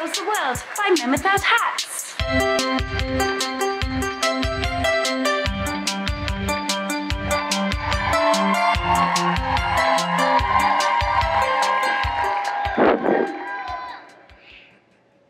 Across the World by Men Without Hats.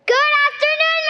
Good afternoon!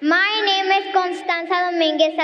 My name is Constanza Dominguez.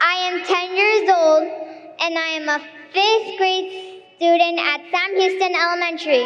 I am 10 years old and I am a fifth grade student at Sam Houston Elementary.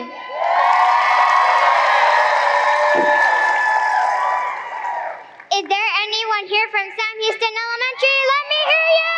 Is there anyone here from Sam Houston Elementary? Let me hear you!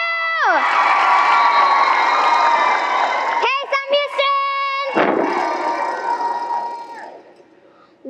Hey, Sam Houston!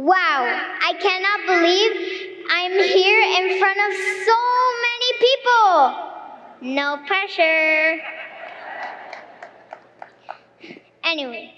Wow, I cannot believe I'm here in front of so many people. No pressure. Anyway,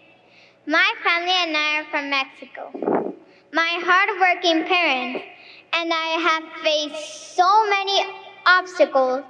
my family and I are from Mexico. My hardworking parents and I have faced so many obstacles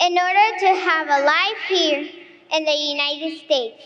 in order to have a life here in the United States.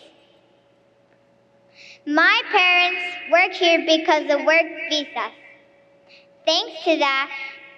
My parents work here because of work visas. Thanks to that,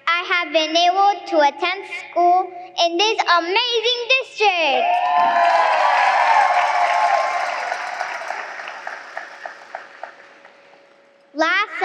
I have been able to attend school in this amazing district.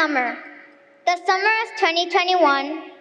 Summer, the summer of 2021,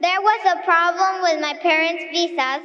there was a problem with my parents' visas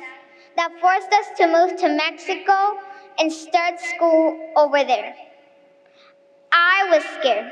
that forced us to move to Mexico and start school over there. I was scared.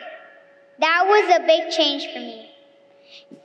That was a big change for me.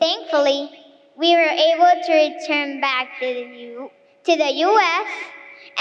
Thankfully, we were able to return back to the, U- to the US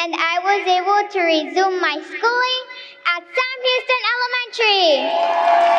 and I was able to resume my schooling at Sam Houston Elementary.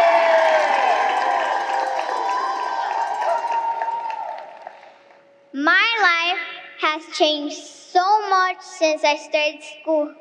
My life has changed so much since I started school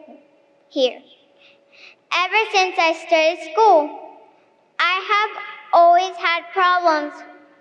here. Ever since I started school, I have always had problems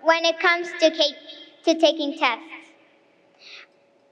when it comes to, to taking tests.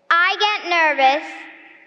I get nervous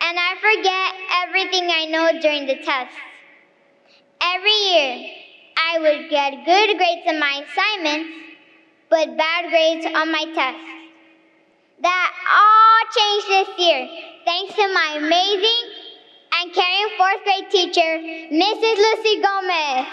and I forget everything I know during the tests. Every year, I would get good grades on my assignments, but bad grades on my tests. That all changed this year thanks to my amazing and caring fourth grade teacher, Mrs. Lucy Gomez.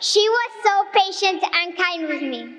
She was so patient and kind with me.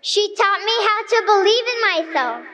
She taught me how to believe in myself.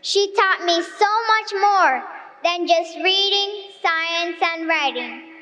She taught me so much more than just reading, science, and writing.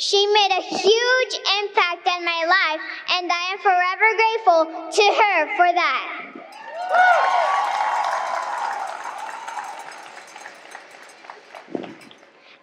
She made a huge impact in my life, and I am forever grateful to her for that.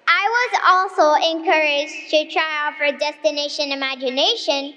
I was also encouraged to try out for Destination Imagination,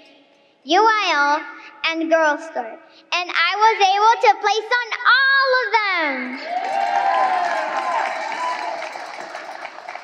UIL, and Girl Scout, and I was able to place on all of them.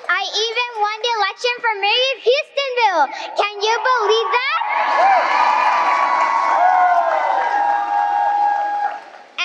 I even won the election for Mayor of Houstonville. Can you believe that?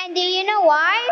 And do you know why?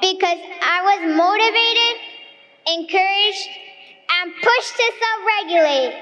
Because I was motivated, encouraged, and pushed to self regulate.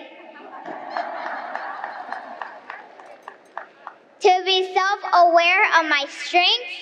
To be self aware of my strengths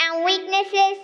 and weaknesses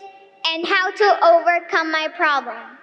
and how to overcome my problems.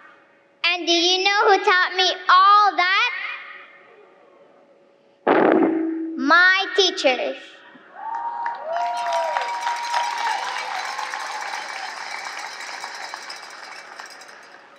And do you know who taught me all that? My teachers.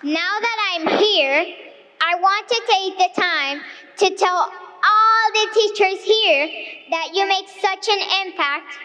Now that I'm here, I want to take the time to tell all the teachers here that you make such an impact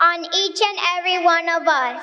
on each and every one of us.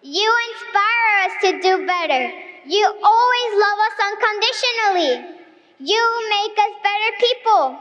You inspire us to do better. You always love us unconditionally. You make us better people.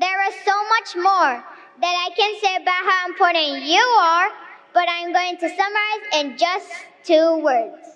There is so much more that I can say about how important you are, but I'm going to summarize in just two words.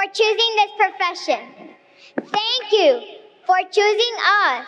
for choosing this profession. Thank you for choosing us.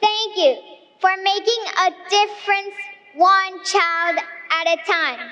Thank you for making a difference one child at a time.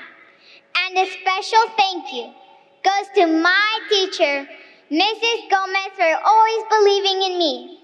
And a special thank you goes to my teacher, Mrs. Gomez, for always believing in me.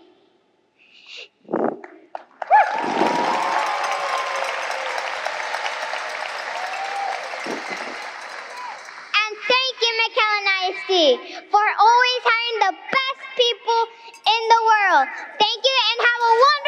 For always hiring the best people in the world. Thank you and have a wonderful